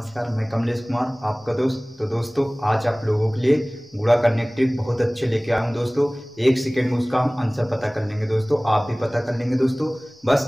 नमस्कार, मैं कमलेश कुमार, आपका दोस्त। तो दोस्तों, आज आप लोगों के लिए गुड़ा करने की ट्रिक बहुत अच्छे लेके आया हूँ दोस्तों। एक सेकेंड में उसका हम आंसर पता कर लेंगे दोस्तों। आप भी पता कर लेंगे दोस्तों। बस,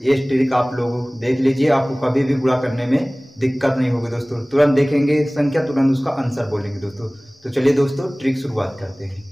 ये ट्रिक आप लोग देख लीजिए। आपको कभी भी गुड़ा करने में दिक्कत नहीं होगी दोस्तों। तुरंत देखेंगे संख्या, तुरंत उसका आंसर बोलेंगे दोस्तों। तो चलिए दोस्तों ट्रिक शुरुआत करते हैं।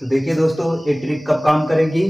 तो देखिए दोस्तों, ये ट्रिक कब काम करेगी?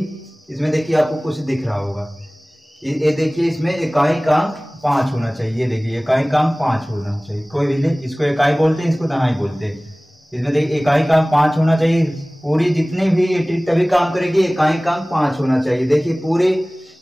इसमें देखिए आपको कुछ दिख रहा होगा। ये देखिए इसमें इकाई का पाँच होना चाहिए देखिए इकाई काम पाँच होना चाहिए। कोई भी ले इसको इकाई बोलते हैं, इसको दहाई बोलते हैं। इसमें देखिए इकाई काम पाँच होना चाहिए, पूरी जितने भी ये ट्रिक तभी काम करेगी इकाई काम पाँच होना चाहिए। देखिए, पूरे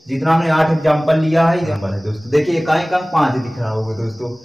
जितना हमने आठ एग्ज़ाम्पल लिया है एग्ज़ाम्पल है दोस्तों। देखिए इकाई काम पाँच दिख रहा होगा दोस्तों।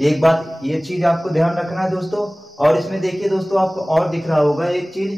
एक बात, ये चीज़ आपको ध्यान रखना है दोस्तों, और इसमें देखिए दोस्तों, आपको और दिख रहा होगा एक चीज़।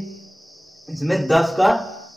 इसमें दस का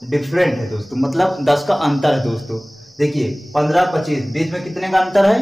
डिफरेंट है दोस्तों मतलब दस का अंतर है दोस्तों। देखिए, पंद्रह, पच्चीस, बीच में कितने का अंतर है?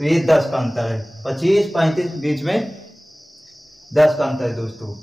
तो ये दस का अंतर है। पच्चीस, पैंतीस, बीच में दस का अंतर है दोस्तों।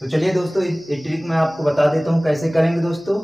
तो चलिए दोस्तों ये ट्रिक मैं आपको बता देता हूँ कैसे करेंगे दोस्तों।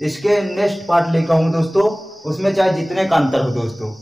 इसके नेक्स्ट पार्ट लेकर आऊँगा दोस्तों। उसमें चाहे जितने का अंतर हो दोस्तों,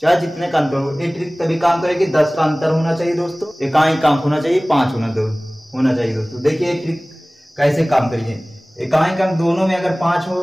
चाहे जितने का अंतर हो, ये ट्रिक तभी काम करेगी, दस का अंतर होना चाहिए दोस्तों। इकाई काम होना चाहिए, पाँच होना दो, होना चाहिए दोस्तों। देखिए ये ट्रिक कैसे काम करिए। इकाई काम दोनों में अगर पाँच हो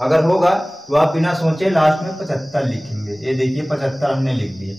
अगर होगा तो आप बिना सोचे लास्ट में पचहत्तर लिखेंगे। ये देखिए, पचहत्तर हमने लिख दिए।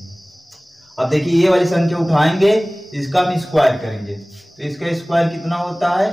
अब देखिए, ये वाली संख्या उठाएँगे, इसका हम स्क्वायर करेंगे। तो इसका स्क्वायर कितना होता है?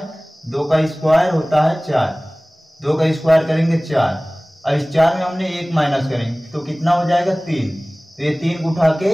दो का स्क्वायर होता है चार। दो का स्क्वायर करेंगे चार। और इस चार में हमने एक माइनस करेंगे तो कितना हो जाएगा? तीन। तो ये तीन उठा के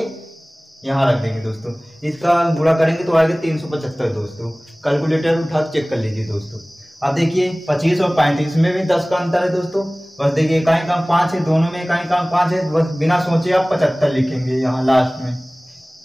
यहाँ रख देंगे दोस्तों। इसका गुणा करेंगे तो आएगा तीन सौ पचहत्तर दोस्तों। कैलकुलेटर उठा चेक कर लीजिए दोस्तों। अब देखिए, पच्चीस और पैंतीस में भी दस का अंतर है दोस्तों। बस देखिए इकाई काम पाँच है, दोनों में इकाई काम पाँच है, बस बिना सोचे आप पचहत्तर लिखेंगे यहाँ लास्ट में।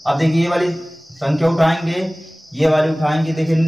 अब देखिए, ये वाली संख्या उठाएँगे, ये वाली उठाएँगे, देखिए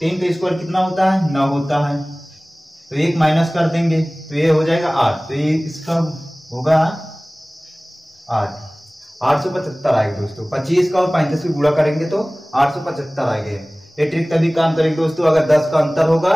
तीन का स्क्वायर कितना होता है? नौ होता है। तो एक माइनस कर देंगे तो ये हो जाएगा आठ। तो ये इसका होगा आठ। आठ सौ पचहत्तर आएगा दोस्तों। पच्चीस का और पैंतीस का गुड़ा करेंगे तो आठ सौ पचहत्तर आएँगे। ये ट्रिक तभी काम करेंगे दोस्तों, अगर दस का अंतर होगा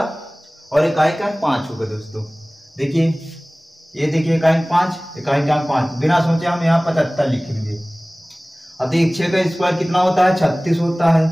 और इकाई का पाँच होगा दोस्तों। देखिए, ये देखिए इकाई पाँच इकाई का पाँच। बिना सोचे हम यहाँ पचहत्तर लिखेंगे अब देखिए, छह का स्क्वायर कितना होता है? छत्तीस होता है।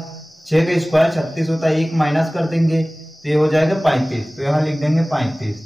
छह का स्क्वायर छत्तीस होता है, एक माइनस कर देंगे तो ये हो जाएगा पैंतीस। तो यहाँ लिख देंगे पैंतीस।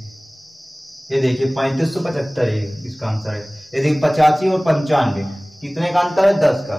ये देखिए, पैंतीस सौ पचहत्तर ये इसका आंसर है। ये देखिए, पचासी और पंचानवे। कितने का अंतर है? दस का।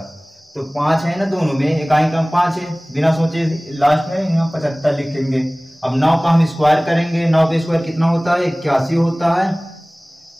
तो पाँच है ना दोनों में इकाई का पाँच है। बिना सोचे लास्ट में यहाँ पचहत्तर लिखेंगे। अब नौ का हम स्क्वायर करेंगे, नौ का स्क्वायर कितना होता है? इक्यासी होता है।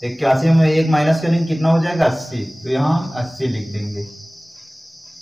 इक्यासी में एक माइनस करेंगे कितना हो जाएगा? अस्सी। तो यहाँ अस्सी लिख देंगे।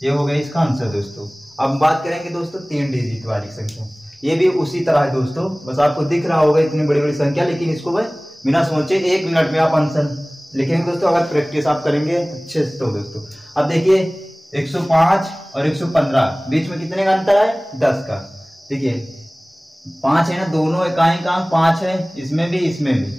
ये हो गया इसका आंसर दोस्तों। अब बात करेंगे दोस्तों तीन डिजिट वाली संख्या। ये भी उसी तरह है दोस्तों। बस आपको दिख रहा होगा इतनी बड़ी बड़ी संख्या, लेकिन इसको भाई बिना सोचे एक मिनट में आप आंसर लिखेंगे दोस्तों। अगर प्रैक्टिस आप करेंगे, अच्छे से तो दोस्तों। अब देखिए 105 और 115 बीच में कितने का अंतर है? 10 का। देखिए पाँच है ना, दोनों इकाई का पाँच है, इसमें भी इसमें भी।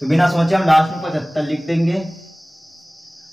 तो बिना सोचे हम लास्ट में पचहत्तर लिख देंगे।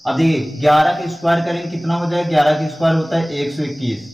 अब देखिए, ग्यारह के स्क्वायर करेंगे कितना हो जाएगा ग्यारह के स्क्वायर होता है एक सौ इक्कीस।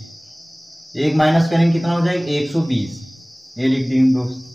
एक माइनस करेंगे कितना हो जाएगा एक सौ बीस। ये लिख देंगे दोस्त।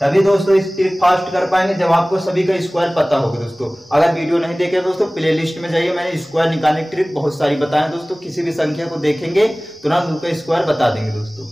तभी दोस्तों इस ट्रिक फास्ट कर पाएँगे, जब आपको सभी का स्क्वायर पता होगा दोस्तों। अगर वीडियो नहीं देखे दोस्तों प्ले लिस्ट में जाइए, मैंने स्क्वायर निकालने की ट्रिक बहुत सारी बताए दोस्तों, किसी भी संख्या को देखेंगे, तुरंत उनका स्क्वायर बता देंगे दोस्तों।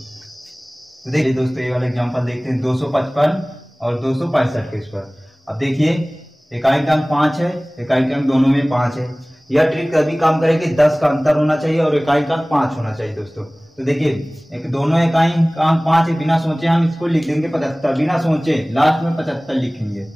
तो देखिए दोस्तों, ये वाला एग्ज़ाम्पल देखते हैं, दो सौ पचपन और दो सौ पैंसठ के स्क्वायर अब देखिए इकाई का अंक पाँच है इकाई का अंक दोनों में पाँच है। यह ट्रिक तभी काम करेगी दस का अंतर होना चाहिए और इकाई का पाँच होना चाहिए दोस्तों। तो देखिए, एक दोनों इकाई का अंक पाँच है, बिना सोचे हम इसको लिख देंगे पचहत्तर, बिना सोचे लास्ट में पचहत्तर लिखेंगे।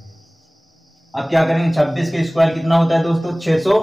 अब क्या करेंगे, छब्बीस के स्क्वायर कितना होता है दोस्तों? छह सौ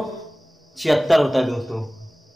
छिहत्तर होता है दोस्तों।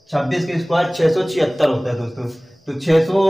छब्बीस के स्क्वायर छह सौ छिहत्तर होता है दोस्तों। तो छह सौ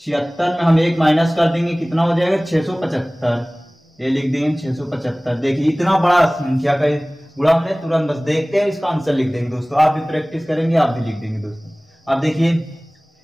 छिहत्तर में हम एक माइनस कर देंगे, कितना हो जाएगा? छह सौ पचहत्तर। ये लिख देंगे छह सौ पचहत्तर। देखिए, इतना बड़ा संख्या का गुणा हमने तुरंत बस देखते हैं, इसका आंसर लिख देंगे दोस्तों। आप भी प्रैक्टिस करेंगे, आप भी लिख देंगे दोस्तों। अब देखिए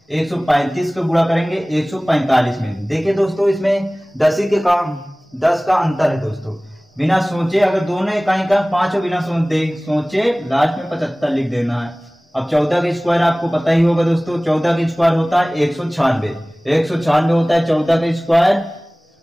135 का गुणा करेंगे 145 में। देखिए दोस्तों, इसमें दसी के काम, दस का अंतर है दोस्तों। बिना सोचे, अगर दोनों इकाई का पाँचों बिना सोचे सोचे, लास्ट में पचहत्तर लिख देना है। अब चौदह का स्क्वायर आपको पता ही होगा दोस्तों, चौदह का स्क्वायर होता है एक सौ छियानवे। एक सौ छियानवे होता है, चौदह का स्क्वायर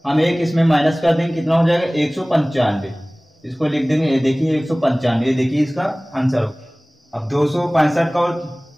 हम एक इसमें माइनस कर देंगे, कितना हो जाएगा? एक सौ पंचानवे। इसको लिख देंगे, ये देखिए, एक सौ पंचानवे देखिए इसका आंसर अब दो सौ पैंसठ का और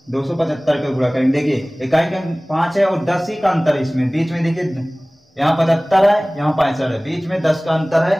दो सौ पचहत्तर का गुणा करेंगे। देखिए, इकाई का पाँच है और दस ही का अंतर है इसमें। बीच में देखिए, यहाँ पचहत्तर है, यहाँ पैंसठ है। बीच में दस का अंतर है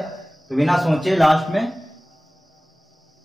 तो बिना सोचे लास्ट में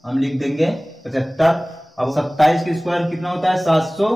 हम लिख देंगे पचहत्तर। अब सत्ताईस की स्क्वायर कितना होता है? सात सौ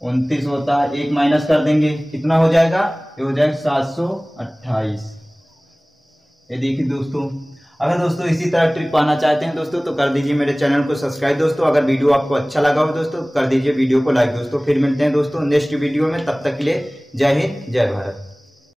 उनतीस होता है, एक माइनस कर देंगे, कितना हो जाएगा? ये हो जाएगा सात सौ अट्ठाईस। ये देखिए दोस्तों, अगर दोस्तों इसी तरह ट्रिक पाना चाहते हैं दोस्तों तो कर दीजिए मेरे चैनल को सब्सक्राइब दोस्तों। अगर वीडियो आपको अच्छा लगा हो दोस्तों, कर दीजिए वीडियो को लाइक दोस्तों। फिर मिलते हैं दोस्तों नेक्स्ट वीडियो में, तब तक के लिए जय हिंद, जय भारत।